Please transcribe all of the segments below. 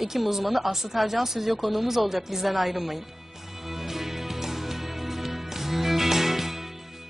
ekim uzmanı Aslı Tarcan stüdyo konuğumuz olacak. Bizden ayrılmayın.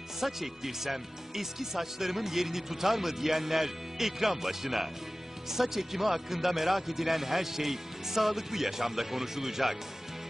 Saç ektirsem eski saçlarımın yerini tutar mı diyenler ekran başına. Saç ekimi hakkında merak edilen her şey sağlıklı yaşamda konuşulacak.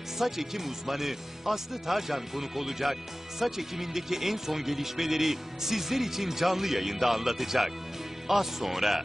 Saç ekim uzmanı Aslı Tarcan konuk olacak. Saç ekimindeki en son gelişmeleri sizler için canlı yayında anlatacak. Az sonra.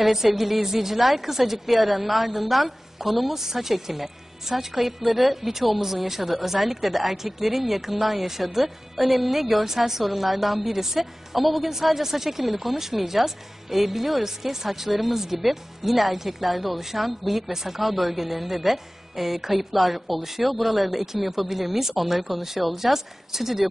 Evet sevgili izleyiciler kısacık bir aranın ardından konumuz saç ekimi. Saç kayıpları birçoğumuzun yaşadığı özellikle de erkeklerin yakından yaşadığı önemli görsel sorunlardan birisi. Ama bugün sadece saç ekimini konuşmayacağız. Ee, biliyoruz ki saçlarımız gibi yine erkeklerde oluşan bıyık ve sakal bölgelerinde de e, kayıplar oluşuyor. Buralarda ekim yapabilir miyiz? Onları konuşuyor olacağız. Stüdyo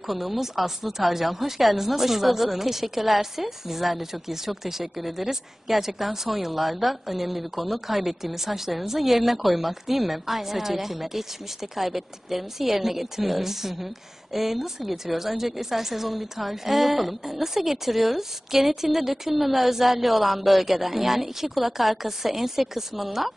konuğumuz Aslı Tarcan. Hoş geldiniz. Hoş Nasılsınız Aslı bulduk. Hanım? Teşekkürler siz. Bizler de çok iyiyiz. Çok teşekkür ederiz. Gerçekten son yıllarda önemli bir konu. Kaybettiğimiz saçlarımızı yerine koymak değil mi? Aynen Saç öyle. ekimi. Geçmişte kaybettiklerimizi yerine getiriyoruz. Hı hı. Ee, nasıl getiriyoruz? Öncelikle isterseniz onun bir tarifini Ee, yapalım. nasıl getiriyoruz? Genetiğinde dökülmeme özelliği olan bölgeden yani iki kulak arkası ense kısmından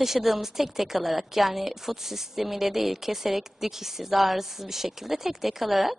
taşıdığımız tek tek alarak yani fut sistemiyle değil keserek dikişsiz ağrısız bir şekilde tek tek alarak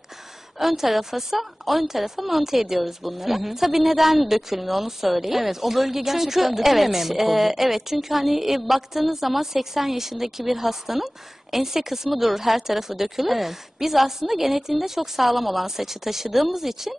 ön tarafasa ön tarafa monte ediyoruz bunları. Tabii neden dökülmüyor onu söyleyeyim. Evet, o bölge gerçekten çünkü dökülemeyen evet, e, evet çünkü hani e, baktığınız zaman 80 yaşındaki bir hastanın ense kısmı durur, her tarafı dökülür. Evet. Biz aslında genetiğinde çok sağlam olan saçı taşıdığımız için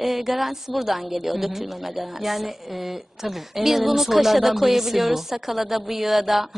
e, garantisi buradan geliyor, dökülmeme garantisi. Yani e, tabii en biz önemli bunu kaşa da koyabiliyoruz, bu. sakala da, bıyığa da.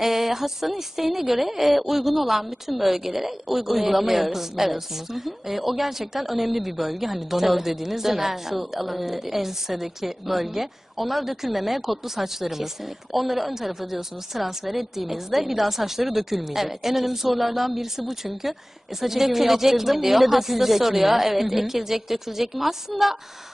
E, hastanın isteğine göre e, uygun olan bütün bölgelere uygulayabiliyoruz. yapabiliyorsunuz. E, o gerçekten önemli bir bölge. Hani donör Tabii, dediğiniz değil mi? döner Şu alanı e, dediğimiz. ensedeki bölge. Onlar dökülmemeye kodlu saçlarımız. Kesinlikle. Onları ön tarafa diyorsunuz transfer ettiğimizde bir Ettiğimiz. daha saçları dökülmeyecek. Evet, en önemli kesinlikle. sorulardan birisi bu çünkü. E, saç ekimi dökülecek yaptırdım, mi diyor. yine Hasta dökülecek soruyor. mi? Evet Hı hı. ekilecek dökülecek mi? Aslında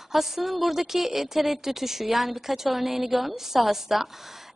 hastanın buradaki e, tereddütü şu. Yani birkaç örneğini görmüşse hasta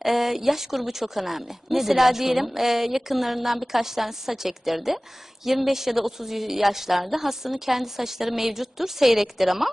e, yaş grubu çok önemli. Mesela yaş diyelim e, yakınlarından birkaç tane saç ektirdi. 25 ya da 30 yaşlarda hastanın kendi saçları mevcuttur, seyrektir ama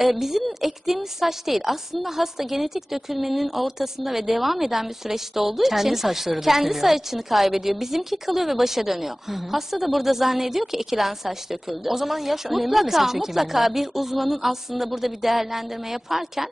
e, bizim ektiğimiz saç değil. Aslında hasta genetik dökülmenin ortasında ve devam eden bir süreçte olduğu Kendi için saçları kendi dökülüyor. saçını kaybediyor. Bizimki kalıyor ve başa dönüyor. Hasta da burada zannediyor ki ekilen saç döküldü. O zaman yaş önemli mi Mutlaka saç mutlaka bir uzmanın aslında burada bir değerlendirme yaparken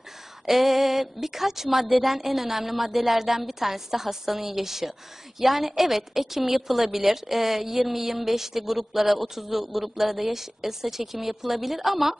e, birkaç maddeden en önemli maddelerden bir tanesi de hastanın yaşı. Yani evet ekim yapılabilir. E, 20-25'li gruplara 30'lu gruplara da yaş, e, saç ekimi yapılabilir ama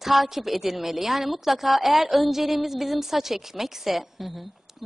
takip edilmeli. Yani mutlaka eğer önceliğimiz bizim saç ekmekse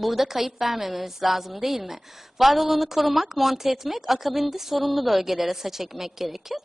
Burada kayıp vermememiz lazım değil mi? Var olanı korumak, monte etmek, akabinde sorunlu bölgelere saç ekmek gerekir.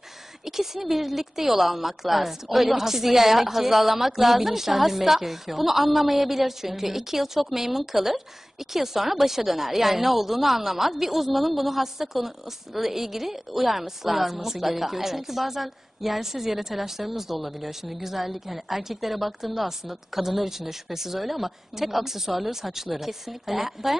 İkisini birlikte yol almak lazım. onu Öyle bir çizgiye hazırlamak lazım ki hasta gerekiyor. bunu anlamayabilir çünkü. iki yıl çok memnun kalır, iki yıl sonra başa döner. Yani Evet. ne olduğunu anlamaz. Bir uzmanın bunu hasta konusuyla ilgili uyarması, lazım uyarması mutlaka. gerekiyor. Evet. Çünkü bazen yersiz yere telaşlarımız da olabiliyor. Şimdi güzellik hani erkeklere baktığımda aslında kadınlar için de şüphesiz öyle ama tek aksesuarları saçları. Kesinlikle. Hani Bayan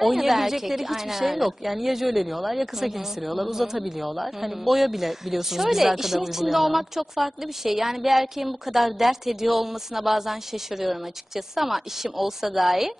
oynayabilecekleri erkek, hiçbir şey yok. Yani ya jöleliyorlar ya kısa kestiriyorlar, uzatabiliyorlar. Hani boya bile biliyorsunuz Şöyle bizler kadar işin içinde olmak çok farklı bir şey. Yani bir erkeğin bu kadar dert ediyor olmasına bazen şaşırıyorum açıkçası ama işim olsa dahi.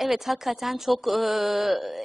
Evet hakikaten çok e,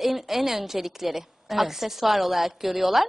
en, en öncelikleri Evet. aksesuar olarak görüyorlar.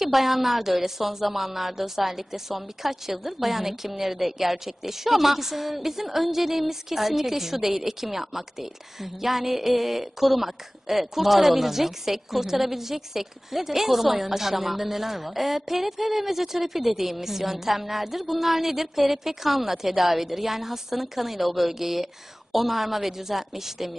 Ki bayanlar da öyle son zamanlarda özellikle son birkaç yıldır bayan ekimleri de gerçekleşiyor Peki ama ikisinin- bizim önceliğimiz kesinlikle şu değil ekim yapmak değil. Yani e, korumak, e, kurtarabileceksek, kurtarabileceksek Nedir en koruma son aşama. neler var? E, PRP ve mezoterapi dediğimiz yöntemlerdir. Bunlar nedir? PRP kanla tedavidir. Yani hastanın kanıyla o bölgeyi onarma ve düzeltme işlemi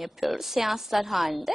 yapıyoruz seanslar halinde.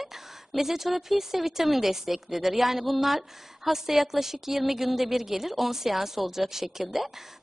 Mezoterapi ise vitamin desteklidir. Yani bunlar hasta yaklaşık 20 günde bir gelir 10 seans olacak şekilde.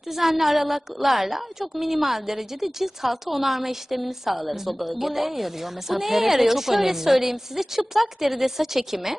Düzenli aralıklarla çok minimal derecede cilt altı onarma işlemini sağlarız o bölgede. Bu neye yarıyor? Mesela Bu neye yarıyor? çok Şöyle önemli. söyleyeyim size çıplak deride saç ekimi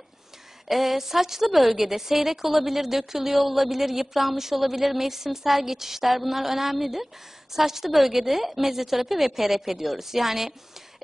e, saçlı bölgede seyrek olabilir, dökülüyor olabilir, yıpranmış olabilir, mevsimsel geçişler bunlar önemlidir. Saçlı bölgede mezoterapi ve PRP diyoruz. Yani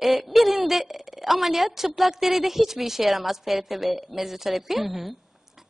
e, birinde ameliyat çıplak deride hiçbir işe yaramaz PRP ve mezoterapi.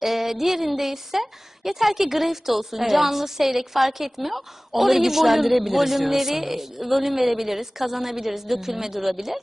E, diğerinde ise yeter ki greft olsun, Evet. canlı, seyrek fark etmiyor. Onları Orayı volüm, güçlendirebiliriz volümleri diyorsunuz. volüm verebiliriz, kazanabiliriz, dökülme durabilir.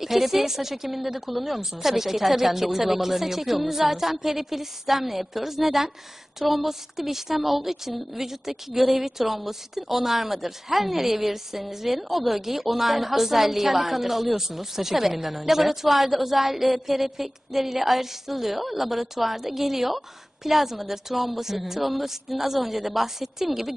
İkisi- PRP'yi saç ekiminde de kullanıyor musunuz? Tabii saç ki, tabii ki, tabii ki. Saç ekimini zaten peripeli sistemle yapıyoruz. Neden? Trombositli bir işlem olduğu için vücuttaki görevi trombositin onarmadır. Her nereye verirseniz verin o bölgeyi onarma yani özelliği kendi vardır. kanını alıyorsunuz saç Tabii. ekiminden önce. Laboratuvarda özel e, PRP'leriyle ayrıştırılıyor. Laboratuvarda geliyor. Plazmadır, trombosit. Trombositin az önce de bahsettiğim gibi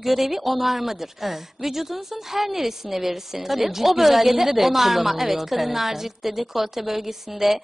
görevi onarmadır. Evet. Vücudunuzun her neresine verirseniz Tabii, verin, o bölgede de onarma. Evet, kadınlar PRP. ciltte, dekolte bölgesinde,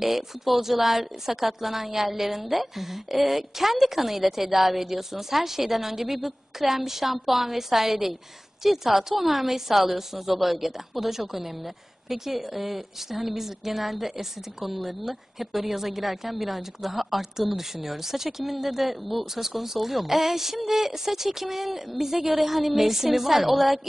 e, futbolcular sakatlanan yerlerinde e, kendi kanıyla tedavi ediyorsunuz. Her şeyden önce bir, bir krem, bir şampuan vesaire değil. Cilt altı onarmayı sağlıyorsunuz o bölgede. Bu da çok önemli. Peki e, işte hani biz genelde estetik konularını hep böyle yaza girerken birazcık daha arttığını düşünüyoruz. Saç ekiminde de bu söz konusu oluyor mu? Ee, şimdi saç ekiminin bize göre hani Mevsimi mevsimsel olarak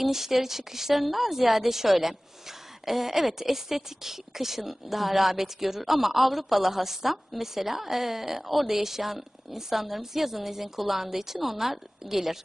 inişleri çıkışlarından ziyade şöyle. Ee, evet estetik kışın daha rağbet görür ama Avrupalı hasta mesela e, orada yaşayan insanlarımız yazın izin kullandığı için onlar gelir.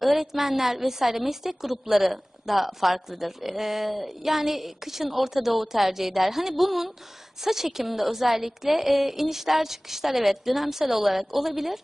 Öğretmenler vesaire meslek grupları da farklıdır. Ee, yani kışın Orta Doğu tercih eder. Hani bunun saç ekiminde özellikle e, inişler çıkışlar evet dönemsel olarak olabilir.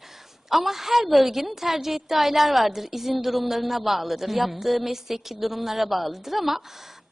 Ama her bölgenin tercih ettiği aylar vardır. İzin durumlarına bağlıdır. Yaptığı mesleki durumlara bağlıdır ama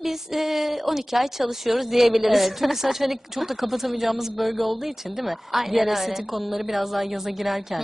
biz e, 12 ay çalışıyoruz diyebiliriz. Evet, çünkü saç hani çok da kapatamayacağımız bölge olduğu için değil mi? Aynen Diğer öyle. estetik konuları biraz daha yaza girerken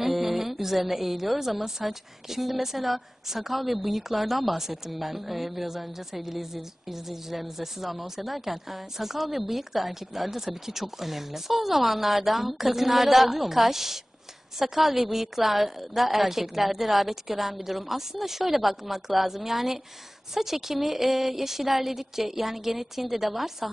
e, üzerine eğiliyoruz ama saç... Şimdi mesela sakal ve bıyıklardan bahsettim ben e, biraz önce sevgili izleyici- izleyicilerimize siz anons ederken. Evet. Sakal ve bıyık da erkeklerde tabii ki çok önemli. Son zamanlarda kadınlarda kaş, sakal ve bıyıklarda Erkekler. erkeklerde rağbet gören bir durum. Aslında şöyle bakmak lazım. Yani saç ekimi e, yaş ilerledikçe yani genetiğinde de varsa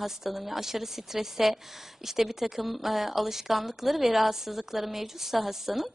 hastanın ve aşırı strese işte bir takım e, alışkanlıkları ve rahatsızlıkları mevcutsa hastanın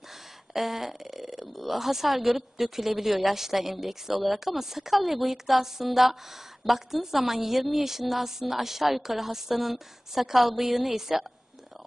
e, hasar görüp dökülebiliyor yaşla endeksli olarak ama sakal ve bıyıkta aslında baktığınız zaman 20 yaşında aslında aşağı yukarı hastanın sakal bıyığı neyse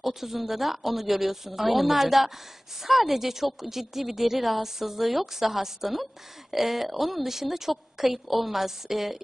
30'unda da onu görüyorsunuz. Aynı mıdır? Onlarda sadece çok ciddi bir deri rahatsızlığı yoksa hastanın e, onun dışında çok kayıp olmaz. E,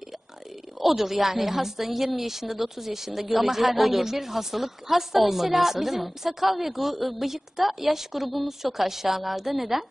odur yani hastanın 20 yaşında da 30 yaşında Ama göreceği herhangi odur. bir hastalık Hasta mesela bizim sakal ve bıyıkta yaş grubumuz çok aşağılarda. Neden?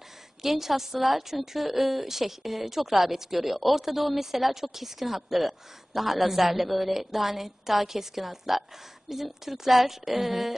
Genç hastalar çünkü e, şey e, çok rağbet görüyor. Orta Doğu mesela çok keskin hatları. Daha lazerle böyle daha net, daha keskin hatlar. Bizim Türkler, e,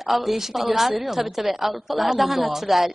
Avrupalılar, Değişiklik gösteriyor mu? tabii tabii Avrupalılar Daha daha, doğal? natürel.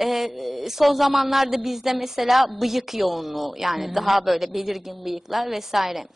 E, son zamanlarda bizde mesela bıyık yoğunluğu yani daha böyle belirgin bıyıklar vesaire.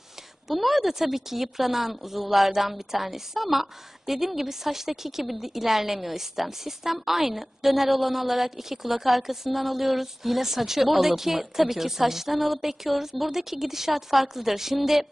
Bunlar da tabii ki yıpranan uzuvlardan bir tanesi ama dediğim gibi saçtaki gibi ilerlemiyor sistem. Sistem aynı. Döner olan alarak iki kulak arkasından alıyoruz. Yine saçı Buradaki alıp mı tabii ki saçtan alıp ekiyoruz. Buradaki gidişat farklıdır. Şimdi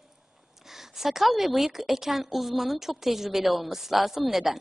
sakal ve bıyık eken uzmanın çok tecrübeli olması lazım. Neden?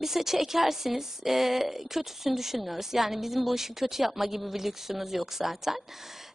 Bir saçı ekersiniz, e, kötüsünü düşünmüyoruz. Yani bizim bu işi kötü yapma gibi bir lüksümüz yok zaten.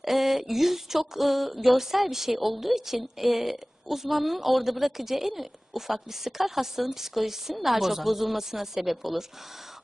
E, yüz çok e, görsel bir şey olduğu için e, uzmanın orada bırakacağı en ufak bir sıkar hastanın psikolojisinin daha Bozar. çok bozulmasına sebep olur.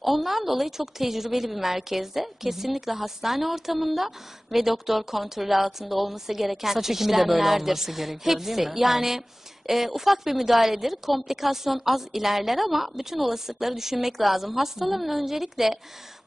Ondan dolayı çok tecrübeli bir merkezde, kesinlikle hastane ortamında ve doktor kontrolü altında olması gereken Saç ekimi de böyle işlemlerdir. olması gerekiyor, Hepsi değil mi? yani e, ufak bir müdahaledir, komplikasyon az ilerler ama bütün olasılıkları düşünmek lazım. Hastaların öncelikle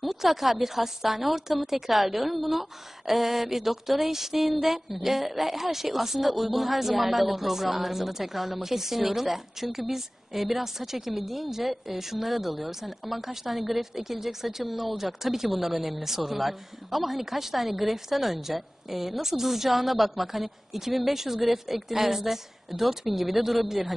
mutlaka bir hastane ortamı tekrarlıyorum bunu e, bir doktora eşliğinde e, ve her şey Aslında uygun bunu her zaman ben de programlarımda lazım. tekrarlamak Kesinlikle. istiyorum. Çünkü biz e, biraz saç ekimi deyince e, şunlara dalıyoruz. Hani aman kaç tane greft ekilecek saçım ne olacak? Tabii ki bunlar önemli sorular. Ama hani kaç tane greften önce e, nasıl duracağına bakmak. Hani 2500 greft ektiğinizde 4000 gibi de durabilir hani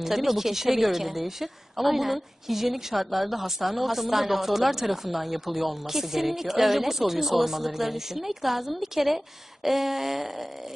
değil Tabii mi? Bu ki, kişiye tabii göre ki. de değişir. Ama Aynen. bunun hijyenik şartlarda hastane ortamında Hastane doktorlar ortamında. tarafından yapılıyor olması Kesinlikle gerekiyor. Önce öyle. bu soruyu Bütün sormaları gerekiyor. düşünmek lazım. Bir kere e,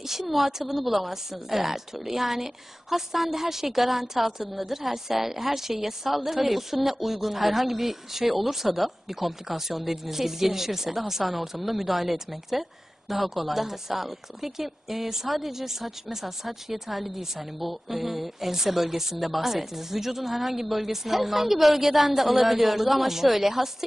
işin muhatabını bulamazsınız Evet. diğer türlü. Yani hastanede her şey garanti altındadır. Her şey, her şey yasaldır Tabii. ve usulüne uygundur. Herhangi bir şey olursa da bir komplikasyon dediğiniz gibi Kesinlikle. gelişirse de hastane ortamında müdahale etmekte daha kolaydır. daha sağlıklı. Peki e, sadece saç mesela saç yeterli değilse hani bu e, ense bölgesinde bahsettiğiniz vücudun herhangi bir bölgesine alınan Herhangi bölgeden de alabiliyoruz ama mu? şöyle hasta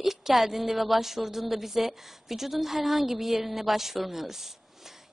ilk geldiğinde ve başvurduğunda bize vücudun herhangi bir yerine başvurmuyoruz.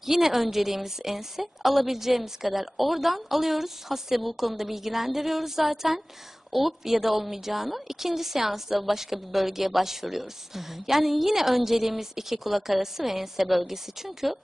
Yine önceliğimiz ense alabileceğimiz kadar oradan alıyoruz. Hastayı bu konuda bilgilendiriyoruz zaten. olup ya da olmayacağını ikinci seansta başka bir bölgeye başvuruyoruz. Yani yine önceliğimiz iki kulak arası ve ense bölgesi. Çünkü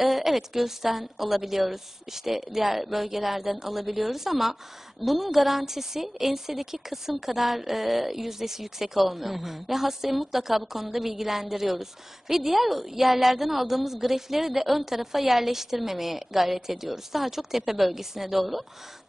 e, evet göğüsten alabiliyoruz, işte diğer bölgelerden alabiliyoruz ama bunun garantisi ensedeki kısım kadar e, yüzdesi yüksek olmuyor. Ve hastayı mutlaka bu konuda bilgilendiriyoruz. Ve diğer yerlerden aldığımız grefleri de ön tarafa yerleştirmemeye gayret ediyoruz. Daha çok tepe bölgesine doğru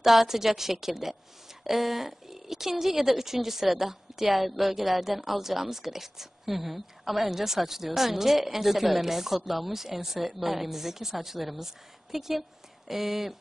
dağıtacak şekilde. E, ikinci ya da üçüncü sırada diğer bölgelerden alacağımız greft. Hı hı. Ama önce saç diyorsunuz. Önce ense Dökülmemeye bölgesi. kodlanmış ense bölgemizdeki saçlarımız. Peki e,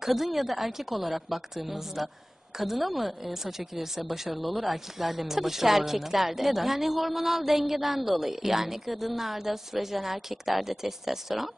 kadın ya da erkek olarak baktığımızda kadına mı e, saç ekilirse başarılı olur, erkeklerde mi Tabii ki başarılı oranı? erkeklerde. Neden? Yani hormonal dengeden dolayı. Yani kadınlarda sürecan, erkeklerde testosteron.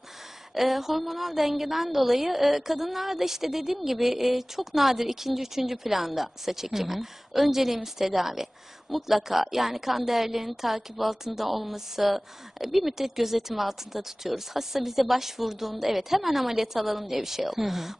Ee, hormonal dengeden dolayı e, kadınlarda işte dediğim gibi e, çok nadir ikinci, üçüncü planda saç ekimi. Önceliğimiz tedavi. Mutlaka yani kan değerlerinin takip altında olması, e, bir müddet gözetim altında tutuyoruz. Hasta bize başvurduğunda evet hemen ameliyat alalım diye bir şey yok.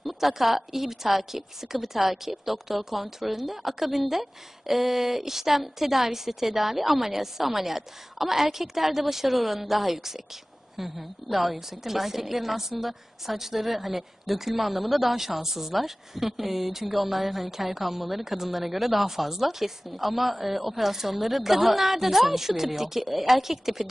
Mutlaka iyi bir takip, sıkı bir takip, doktor kontrolünde. Akabinde e, işlem tedavisi tedavi, ameliyatsı ameliyat. Ama erkeklerde başarı oranı daha yüksek. Hı hı. Daha yüksek değil mi? Kesinlikle. Erkeklerin aslında saçları hani dökülme anlamında daha şanssızlar. e, çünkü onların hani kel kalmaları kadınlara göre daha fazla. Kesinlikle. Ama e, operasyonları daha Kadınlarda da şu veriyor. tipteki e, erkek tipi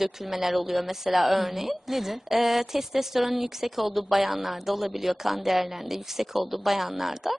dökülmeler oluyor mesela örneğin. Nedir? E, testosteronun yüksek olduğu bayanlarda olabiliyor kan değerlerinde yüksek olduğu bayanlarda.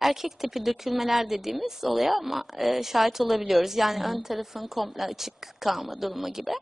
Erkek tipi dökülmeler dediğimiz olaya ama e, şahit olabiliyoruz. Yani ön tarafın komple açık kalma durumu gibi.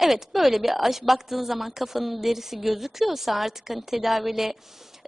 Evet böyle bir baktığın zaman kafanın derisi gözüküyorsa artık hani tedaviyle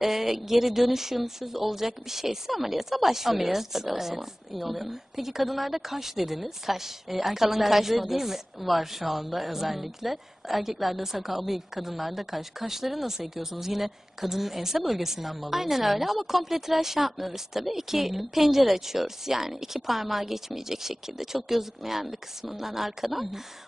e, geri dönüşümsüz olacak bir şeyse ameliyata başvuruyoruz Ameliyat tabii o evet, zaman. iyi oluyor. Peki kadınlarda kaş dediniz. Kaş. E, Kalın kaş erkeklerde değil mi var şu anda özellikle. Erkeklerde sakal, bıyık, kadınlarda kaş. Kaşları nasıl ekiyorsunuz? Yine kadının ense bölgesinden mi alıyorsunuz? Aynen öyle ama komple tıraş yapmıyoruz tabii. İki pencere açıyoruz. Yani iki parmağı geçmeyecek şekilde çok gözükmeyen bir kısmından arkadan.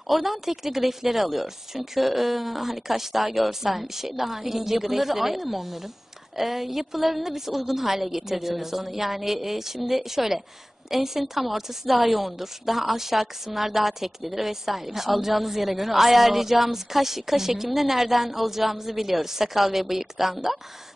Oradan tekli grefleri alıyoruz. Çünkü e, hani kaş daha görsel bir şey. Daha Peki ince yapıları grefleri. aynı mı onların? E, yapılarını biz uygun hale getiriyoruz onu. Yani e, şimdi şöyle ensenin tam ortası daha yoğundur. Daha aşağı kısımlar daha teklidir vesaire. Şimdi alacağınız yere göre aslında o- ayarlayacağımız kaş, kaş ekiminde nereden alacağımızı biliyoruz. Sakal ve bıyıktan da.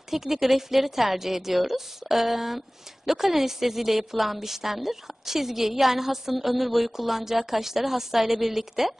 Teknik grefleri tercih ediyoruz. Ee, lokal anesteziyle yapılan bir işlemdir. Çizgi yani hastanın ömür boyu kullanacağı kaşları hastayla birlikte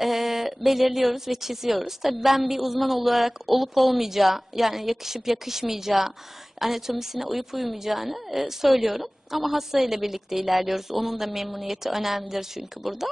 e, belirliyoruz ve çiziyoruz. Tabii ben bir uzman olarak olup olmayacağı yani yakışıp yakışmayacağı anatomisine uyup uymayacağını e, söylüyorum. Ama hastayla birlikte ilerliyoruz. Onun da memnuniyeti önemlidir çünkü burada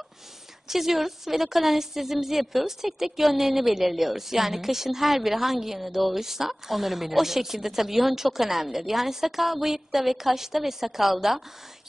çiziyoruz ve lokal anestezimizi yapıyoruz. Tek tek yönlerini belirliyoruz. Yani kaşın her biri hangi yöne doğruysa Onları o belirliyorsunuz. şekilde tabii yön çok önemlidir. Yani sakal bıyıkta ve kaşta ve sakalda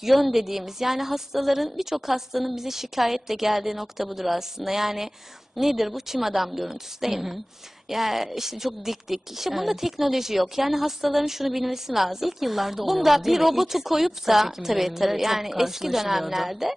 yön dediğimiz yani hastaların birçok hastanın bize şikayetle geldiği nokta budur aslında. Yani nedir bu çim adam görüntüsü değil mi? Yani işte çok dik dik. İşte bunda Evet. teknoloji yok. Yani hastaların şunu bilmesi lazım. İlk yıllarda oluyor Bunda değil bir mi? robotu İlk koyup saç da tabii ekimlerinde tabii çok yani eski karşılaşılıyordu. dönemlerde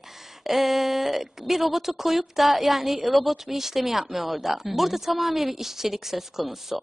e, bir robotu koyup da yani robot bir işlemi yapmıyor orada. Burada tamamen bir işçilik söz konusu.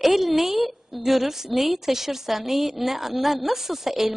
El neyi görür, neyi taşırsa, neyi ne, na- nasılsa el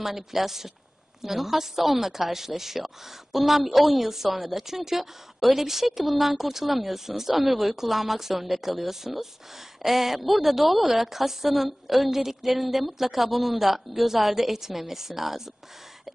manipülasyonu hasta onunla karşılaşıyor. Bundan bir 10 yıl sonra da. Çünkü öyle bir şey ki bundan kurtulamıyorsunuz. Ömür boyu kullanmak zorunda kalıyorsunuz. Ee, burada doğal olarak hastanın önceliklerinde mutlaka bunun da göz ardı etmemesi lazım.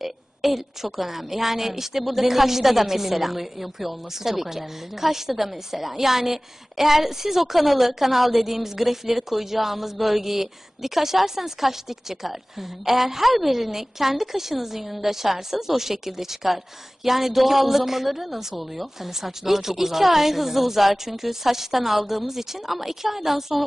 Ee, el çok önemli. Yani işte burada Deneyimli kaşta da mesela. bunu yapıyor olması Tabii çok ki. önemli değil mi? Kaşta da mesela. Yani eğer siz o kanalı, kanal dediğimiz grafleri koyacağımız bölgeyi dik açarsanız kaş dik çıkar. Eğer her birini kendi kaşınızın yönünde açarsanız o şekilde çıkar. Yani Peki doğallık uzamaları nasıl oluyor? Hani saç daha ilk çok iki uzar. ay kaşa hızlı göre. uzar çünkü saçtan aldığımız için ama iki aydan sonra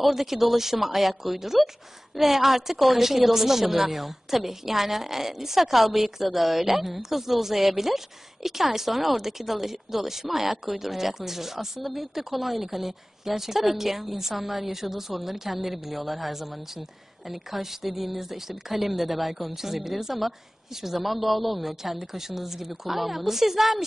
oradaki dolaşıma ayak uydurur ve artık oradaki yapısına mı dolaşımla tabii yani e, sakal bıyıkta da öyle hızlı uzayabilir. İki ay sonra oradaki dolaş- dolaşıma ayak Ayak uyduracaktır. uyduruyor. Aslında büyük de kolaylık hani gerçekten Tabii ki. insanlar yaşadığı sorunları kendileri biliyorlar her zaman için. Hani kaş dediğinizde işte bir kalemle de belki onu çizebiliriz ama hiçbir zaman doğal olmuyor. Kendi kaşınız gibi kullanmanız. Aynen, bu sizden bir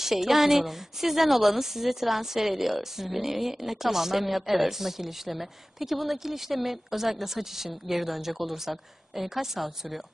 şey. Çok yani sizden olanı size transfer ediyoruz. Bir nevi nakil Tamamen işlemi yapıyoruz. evet nakil işlemi. Peki bu nakil işlemi özellikle saç için geri dönecek olursak e, kaç saat sürüyor?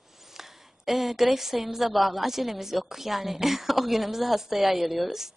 E, gref sayımıza bağlı. Acelemiz yok. Yani o günümüzü hastaya ayırıyoruz.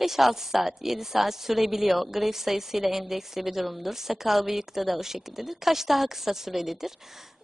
5-6 saat, 7 saat sürebiliyor. Gref sayısıyla endeksli bir durumdur. Sakal bıyıkta da o şekildedir. Kaş daha kısa sürelidir.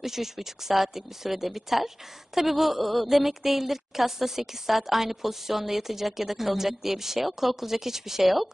3-3,5 saatlik bir sürede biter. Tabii bu demek değildir ki hasta 8 saat aynı pozisyonda yatacak ya da kalacak diye bir şey yok. Korkulacak hiçbir şey yok.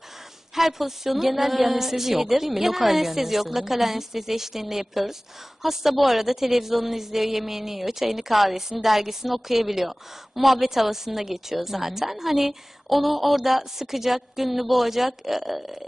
Her pozisyonun Genel bir anestezi yok, şeyidir. değil mi? Genel Lokal bir anestezi yok. Lokal anestezi eşliğinde yapıyoruz. Hasta bu arada televizyonunu izliyor, yemeğini yiyor, çayını, kahvesini, dergisini okuyabiliyor. Muhabbet havasında geçiyor zaten. Hani onu orada sıkacak, gününü boğacak e,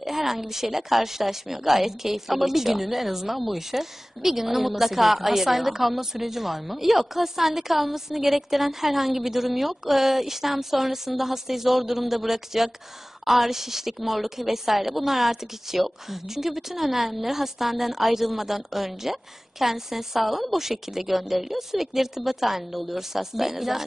herhangi bir şeyle karşılaşmıyor. Gayet keyifli Ama bir geçiyor. gününü en azından bu işe bir gününü mutlaka gerekiyor. ayırıyor. Hastanede kalma süreci var mı? Yok, hastanede kalmasını gerektiren herhangi bir durum yok. Ee, işlem sonrasında hastayı zor durumda bırakacak ağrı, şişlik, morluk vesaire bunlar artık hiç yok. Çünkü bütün önemlileri hastaneden ayrılmadan önce kendisine sağlanıp o şekilde gönderiliyor. Sürekli irtibat halinde oluyoruz hastayla ilaç zaten.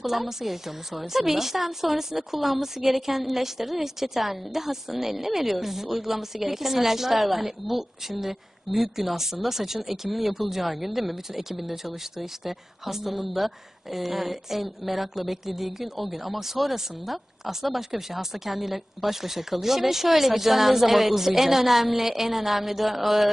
kullanması gerekiyor mu sonrasında? Tabii işlem sonrasında kullanması gereken ilaçları reçete halinde hastanın eline veriyoruz. Uygulaması Peki gereken saçlar, ilaçlar var. Hani bu şimdi büyük gün aslında saçın ekiminin yapılacağı gün değil mi? Bütün ekibinde çalıştığı işte hastanın da e, Evet. en merakla beklediği gün o gün. Ama sonrasında aslında başka bir şey. Hasta kendiyle baş başa kalıyor Şimdi ve şöyle bir dönem, ne zaman evet, uzayacak? en önemli, en önemli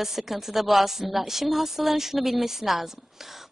e, sıkıntı da bu aslında. Şimdi hastaların şunu bilmesi lazım.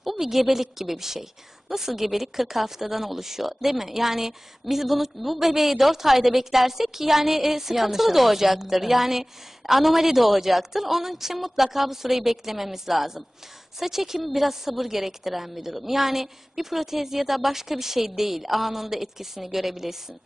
Bu bir gebelik gibi bir şey. Nasıl gebelik 40 haftadan oluşuyor, değil mi? Yani biz bunu bu bebeği 4 ayda beklersek yani e, Yanlış sıkıntılı anlaşıldı, doğacaktır. evet. Yani anomali doğacaktır. Onun için mutlaka bu süreyi beklememiz lazım. Saç ekimi biraz sabır gerektiren bir durum. Yani bir protez ya da başka bir şey değil. Anında etkisini görebilirsin.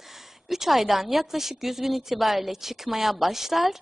3 aydan yaklaşık 100 gün itibariyle çıkmaya başlar.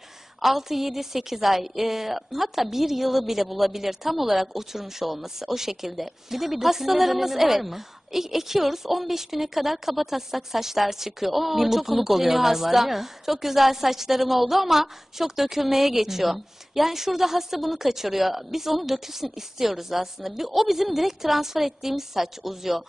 6, 7, 8 ay e, hatta bir yılı bile bulabilir tam olarak oturmuş olması o şekilde. Bir de bir dökülme Hastalarımız dönemi var evet mı? e- ekiyoruz 15 güne kadar kaba taslak saçlar çıkıyor. Oo, Bir çok mutluluk oluyor galiba, hasta. değil mi? Çok güzel saçlarım oldu ama çok dökülmeye geçiyor. Yani şurada hasta bunu kaçırıyor. Biz onu dökülsün istiyoruz aslında. Bir- O bizim direkt transfer ettiğimiz saç uzuyor.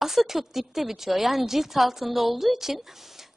Asıl kök dipte bitiyor. Yani cilt altında olduğu için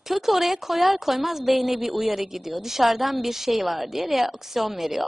kökü oraya koyar koymaz beyne bir uyarı gidiyor. Dışarıdan bir şey var diye reaksiyon veriyor.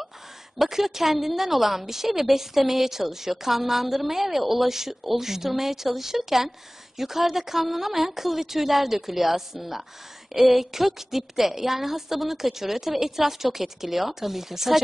Bakıyor kendinden olan bir şey ve beslemeye çalışıyor. Kanlandırmaya ve ulaşı- oluşturmaya çalışırken yukarıda kanlanamayan kıl ve tüyler dökülüyor aslında. Ee, kök dipte yani hasta bunu kaçırıyor. Tabii etraf çok etkiliyor. Tabii ki. Saç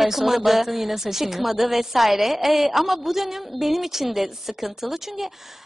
ay sonra baktın yine çıkmadı vesaire. Ee, ama bu dönem benim için de sıkıntılı. Çünkü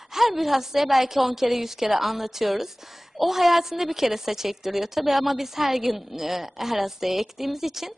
her bir hastaya belki 10 kere 100 kere anlatıyoruz. O hayatında bir kere saç ektiriyor tabii ama biz her gün e, her hastaya ektiğimiz için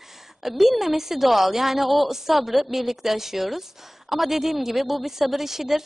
e, bilmemesi doğal. Yani o sabrı birlikte aşıyoruz. Ama dediğim gibi bu bir sabır işidir.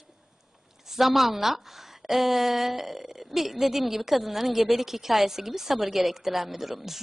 Zamanla e, bir dediğim gibi kadınların gebelik hikayesi gibi sabır gerektiren bir durumdur.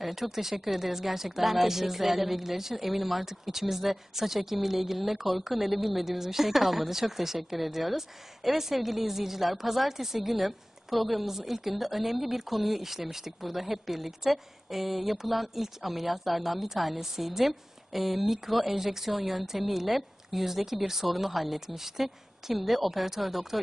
Evet, çok teşekkür ederiz gerçekten Ben verdiğiniz değerli ederim. bilgiler için. Eminim artık içimizde saç ekimiyle ilgili ne korku ne de bilmediğimiz bir şey kalmadı. çok teşekkür ediyoruz. Evet sevgili izleyiciler, pazartesi günü programımızın ilk gününde önemli bir konuyu işlemiştik burada hep birlikte. Ee, yapılan ilk ameliyatlardan bir tanesiydi. Ee, mikro enjeksiyon yöntemiyle yüzdeki bir sorunu halletmişti. Kimdi? Operatör Doktor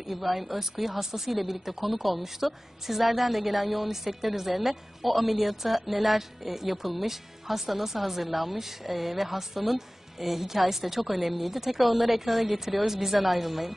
İbrahim Özkuyu hastasıyla birlikte konuk olmuştu. Sizlerden de gelen yoğun istekler üzerine o ameliyata neler e, yapılmış, hasta nasıl hazırlanmış e, ve hastanın e, hikayesi de çok önemliydi. Tekrar onları ekrana getiriyoruz. Bizden ayrılmayın.